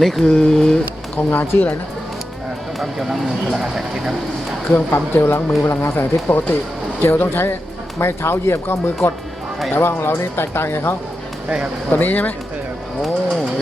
นี่คือของงานชื่ออะไรนะเอ่อเครื่องปั๊มเจลล้างมือพลังงานแสงอาทิตย์ครับเครื่องปั๊มเจลล้างมือพลังงานแสงอาทิตย์ปกติ เจลต้องใช้ไม้เท้าเหยียบก็มือกด ใช่ครับแต่ว่าของเรานี่แตกต่างจากเขา ใช่ครับตัวนี้ใช่ไหม เซนเซอร์ครับโอ้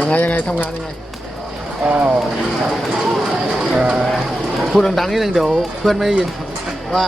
ยังไงยังไงทำงานยังไง ก็เอ่อพูดดังๆนิดนึงเดี๋ยวเพื่อนไม่ได้ยินว่า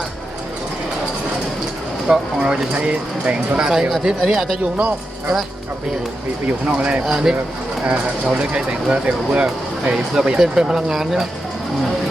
ก็ของเราจะใช้แสงโซลาร์แสเซงลล์อาทิตย์อันนี้อาจจะอยู่ข้างนอกใช่ไหม เอาไปอยู่ไปไปอยู่ข้างนอกก็ได้อ่านี่ เพื่อเอ่อเราเลือกใช้แสงโซลาร์เซลล์เพื่อไปเพื่อประหยัดเป็นเป็นพลังงานใช่ไหม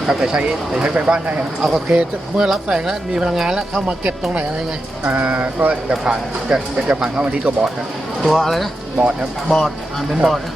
ครับแต่ใช้แต่ใช้ไฟบ้านได้ครับเอาโอเคเมื่อรับแสงแล้วมีพลังงานแล้วเข้ามาเก็บตรงไหนอะไรยังไง อ่าก็จะผ่านจะจะจะผ่านเข้ามาที่ตัวบอร์ดครับตัวอะไรนะบอร์ดครับ บอร์ดอ่าเป็นบอร์ดนะ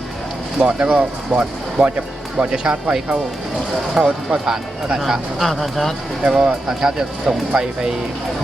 บอร์ดแล้วก็บอร์ดบอร์ดจะ บอร์ดจะชาร์จไฟเข้าเข้าเข้าฐานเข้าฐานชาร์จอ่าฐานชาร์จแล้วก็ฐานชาร์จจะส่งไฟไป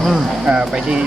อืมเอ่อไปที่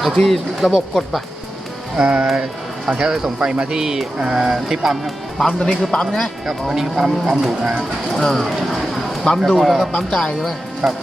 ไอ้ที่ระบบกดป่ะเอ่อฐานชาร์จจะส่งไฟมาที่เอ่อที่ปั๊มครับปั๊มตัวนี้คือปั๊มใช่ไหมครับวันนี้ปั๊มปั๊มดูดนะอ่าปั๊มดูดแล้แล้ววก็ก็ปั๊มจ่ายใช่ไหมครับ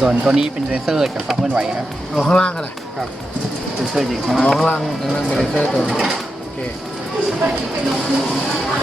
ส่วนตัวนี้เป็นเซนเซอร์จากความเคลื่อนไหวครับ เอาข้างล่างกันเลยครับ เซนเซอร์อยู่ข้างเอาล่างข้างล่างข้างล่างเป็นเลเซอร์ตัวนี้โอเค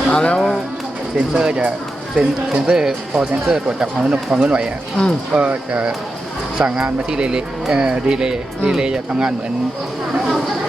อ่าแล้วเซนเซอร์จะเซนเซนเซอร์พอเซนเซอร์ตรวจจับความเคลื่อนความเคลื่อนไหวอะอืม ก็จะสั่งงานมาที่เรเลเอ่อรีเลย์อืมรีเลย์จะทำงานเหมือน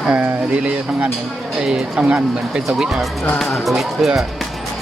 เอ่อรีเลย์จะทำงานเหมือนไอ้ทำงานเหมือนเป็นสวิตช์ครับอ่าอ่า สวิตช์เพื่อ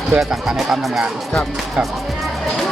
เพื่อสั่งการให้ปั๊มทำงานครับ ครับ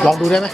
ลองดูได้ไหม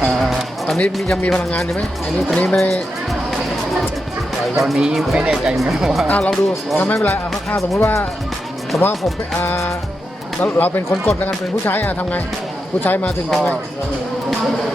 เอ่อตอนนี้มียังมีพลังงานอยู่ไหมอันนี้ตอนนี้ไม่ได้ตอนนี้ไม่แน่ใจเหมือนกันว่า อ่าเราดูถ้าไม่เป็นไรเอาคร่าวๆสมมติว่า สมมติว่าผมเป็นอ่าเราเราเป็นคนกดแล้วกันเป็นผู้ใช้อะทำไง ผู้ใช้มาถึงทำไง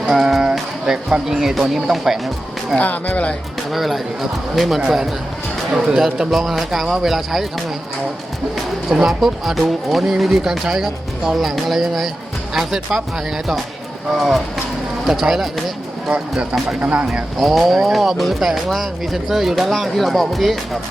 เอ่อแต่ความจริงไอ้ตัวนี้ไม่ต้องแขวนครับเอ่ออ่าไม่เป็นไรอ่าไม่เป็นไรครับนี่เหมือนแฟนอะก็คือจะจำลองสถานการณ์ว่าเวลาใช้ทำไงเอาสมมาปุ๊บอะดูโอ้นี่วิธีการใช้ครับ ตอนหลังอะไรยังไง อ่านเสร็จปั๊บอ่ายังไงต่อก็จะใช้แล้วทีนี้ ก็จะสัมผัสข้างล่างเนี่ยครับอ๋อ มือแตะข้างล่าง มีเซ็นเซอร์อยู่ด้านล่างที่เราบอกเมื่อกี้ ครับ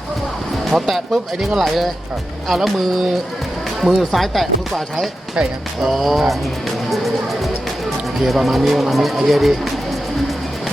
พอแตะปุ๊บไอ้นี่ก็ไหลเลยครับ อ้าวแล้วมือ มือซ้ายแตะมือขวาใช้ ใช่ครับ อ๋อ โอเคประมาณนี้ประมาณนี้ไอเดียดี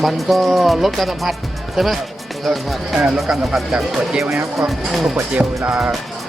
มันก็ลดการสัมผัสใช่ไหมลดการสัมผัส เอ่อลดการสัมผัสจากขวดเจลนะครับก็อืมพวกขวดเจลเวลา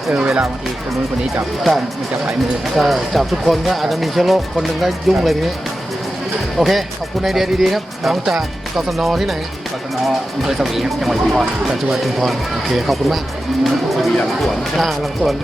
เออเวลาบางทีคนนู้นคนนี้จับใช่มันจะหายมือครับใช่จับทุกคนก็อาจจะมีเชื้อโรคคนหนึ่งก็ยุ่งเลยทีนี้ โอเค ขอบคุณไอเดียดีๆครับ น้องจากกศนที่ไหนกศนอำเภอสวีครับจังหวัดชุมพรจากจังหวัดชุมพร โอเค ขอบคุณมากสวีหลังสวนอ่าหลังสวน